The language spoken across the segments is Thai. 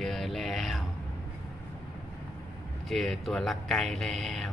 จอแล้ว เจอตัวลักไกแล้ว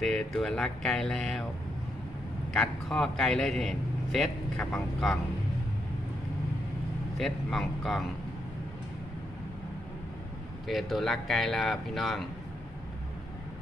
เจอตัวลักไกแล้ว กัดข้อไกเลยทีนี่เซตขับมังกอง เซตมังกอง เจอตัวลักไกแล้วพี่น้อง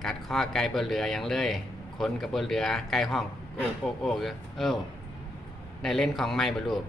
กัดข้อไกบนเรืออย่างเลยขนกับบนเรือไกห้องโอ้โอ้โอ้เอเอได้เล่นของใหม่บ่ลูก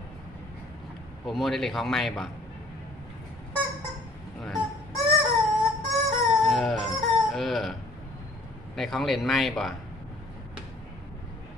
โอโมได้เล่นของใหม่บ่ เออ เออได้ของเล่นใหม่บ่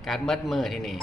กัดเบิดมือที่นี่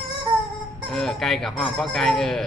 เออไก่กับห้องพ่อไก่เออ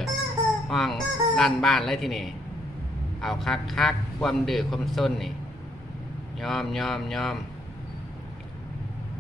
ห้องด้านบ้านเลยที่นี่ เอาคักคักความดื้อความส้นนี่ยอมยอมยอม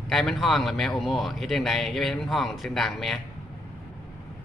ไก่มันห้องแล้วแม่โอโมเฮ็ดยังไงอยาไปเฮ็ดมันห้องเสียงดังแม่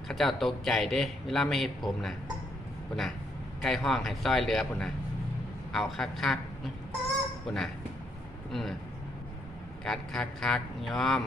ข้าเจ้าตกใจเด้ เวลาไม่เฮ็ดผมนะปุ่นน่ะ ไก่ห้องให้ซอยเรือปุ่นนะเอาคักคักปุ่นนะอืมกัดคักคักๆยอม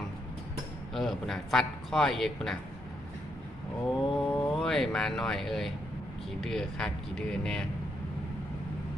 เออปุ่นนะฟัดข้ออีกปุ่นนะโอ้ยมาหน่อยเอ้ยกี่เดือคักกี่เดือแน่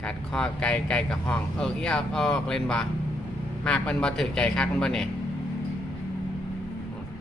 กัดข้อไก่ไก่กับห้อง เออเอี้ยออกเล่นบ่มากมันบ่ถือใจคักมันบ่เนี่ย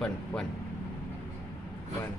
ปิ่นปิ่นปิ่น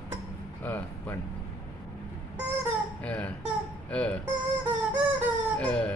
เออปิ่น ออเออ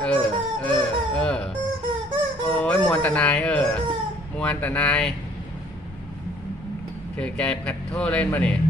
เออ เออ เออ โอ้ยมวนตนายเออ มวนตนายถือแกแพทโทเล่นมาเนี่ย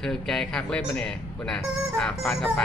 ถือแกคักเล่นมาเนี่ยกูนะอ่าฟาดเข้าไป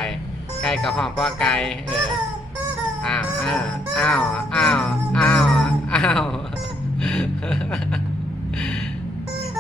ไก่กับหองเพราะว่าไก่เออ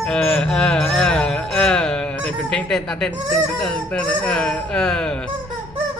เออเออเออเออเต้นเป็นเพลงเต้นตาเต้นตึงตึงตึงตึงเออเออ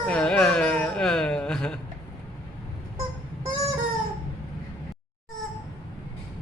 เออเออเออ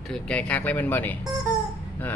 ถือแกคักเลยเป็นบ่นี่อ่า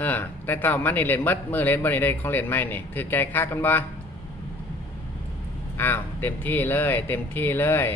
อ่าแต่ต่อมันนี่เล่นมัดมือเล่นบ่นี่ได้ของเล่นใหม่นี่ถือแกคักกันบ่อ้าวเต็มที่เลย เต็มที่เลย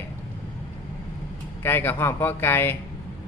ไก่กับห้องพ่อไก่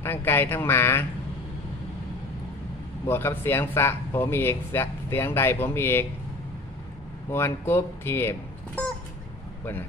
ทั้งไก่ทั้งหมา บวกกับเสียงสะ ผมอีก เสียเสียงใดผมอีก มวนกรุ๊บทีบควนน่ะ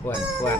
ควนควน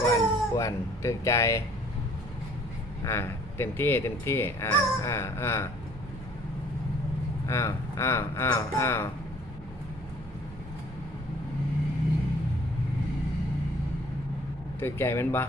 ควนควนตึกใจ อ่า เต็มที่ เต็มที่ อ่า อ่า อ่า อ้าว อ้าว อ้าว อ้าวถือใจแมันบ่